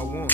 I want.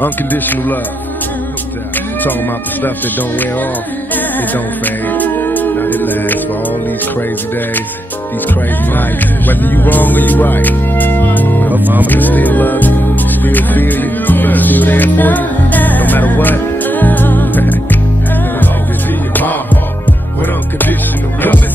Unconditional love. No doubt. I'm talking about the stuff that don't wear off. It don't fade. Now it lasts for all these crazy days, these crazy nights. Whether you wrong or you right. I'm, I'm still love you. Still feel you. Still there for you.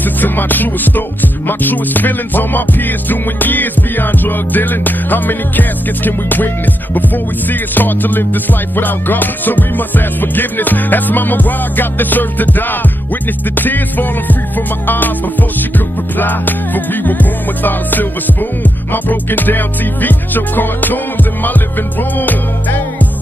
Listen to my truest thoughts, my truest feelings. All my peers doing years beyond drug dealing. How many caskets can we witness before we see it's hard to live this life without God? So we must ask forgiveness. Ask Mama why I got this urge to die. Witness the tears falling free from my eyes before she could reply. For we were born without a silver spoon. My broken down TV show cartoons in my living room.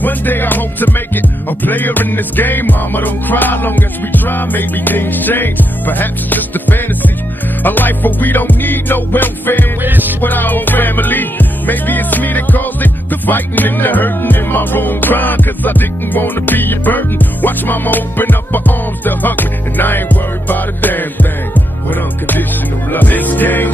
One day I hope to make it a player in this game. Mama, don't cry long as we try. Maybe things change. Perhaps it's just a fantasy. A life where we don't need no welfare. Wish with our whole family. Maybe it's me that caused it. The fighting and the hurting in my room crying. Cause I didn't wanna be a burden. Watch mama open up her arms to hug me. And I ain't worried about a damn thing. With unconditional love. This game,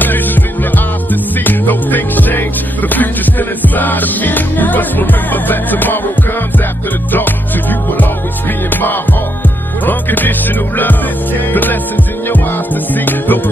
vision in your eyes to see. Though things change, the future's still inside of me. We must remember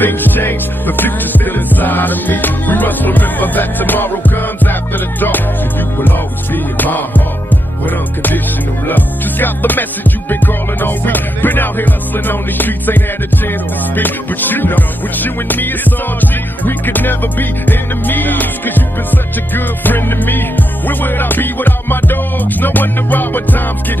things change, the future's still inside of me. We must remember that tomorrow comes after the dark. So you will always be in my heart. With unconditional love. Just got the message you've been calling all week. Been out here hustling on the streets, ain't had a chance to speak. But you know, with you and me, it's all G. We could never be enemies. Cause you've been such a good friend to me. Where would I be without my dogs? No wonder why when times get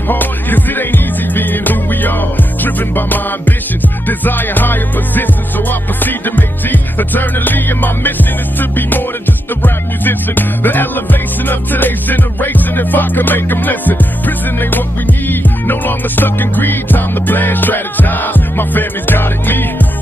hard. Cause it ain't easy being who we are. Driven by my ambitions, desire higher positions. So I proceed to make G eternally. And my mission is to be more than just a rap musician. The elevation of today's generation. If I can make them listen, prison ain't what we need. No longer stuck in greed. Time to plan, strategize. My family's got it me.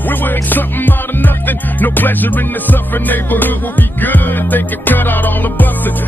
We will make something out of nothing. No pleasure in the suffering neighborhood will be good if they can cut out all the busting.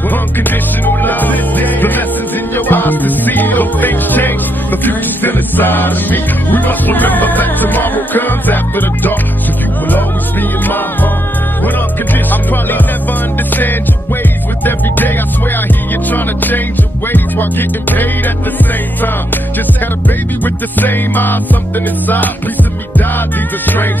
Unconditional love. The lessons in your eyes to see. Though things change, the future's still inside of me. We must remember that tomorrow comes after the dark. So you will always be in my heart. With unconditional I probably never understand your ways. With every day, I swear I hear you trying to change your ways while getting paid at the same time. Just had a baby with the same eyes. Something inside, please let me die. These are strange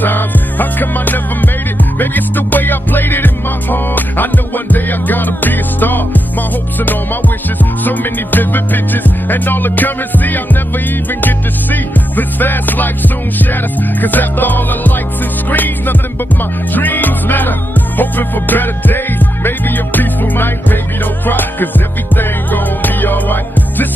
times. How come I never made it? Maybe it's the way I played it in my heart. I know one day I gotta be a star. My hopes and all my wishes, so many vivid pictures, and all the currency I'll never even get to see. This fast life soon shatters, cause after all the lights and screens, nothing but my dreams matter. Hoping for better days, maybe a peaceful night, baby don't cry, cause everything gon' be alright. Just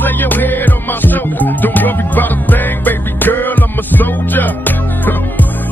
lay your head on my shoulder, don't worry about a thing, baby girl, I'm a soldier.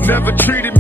Never treated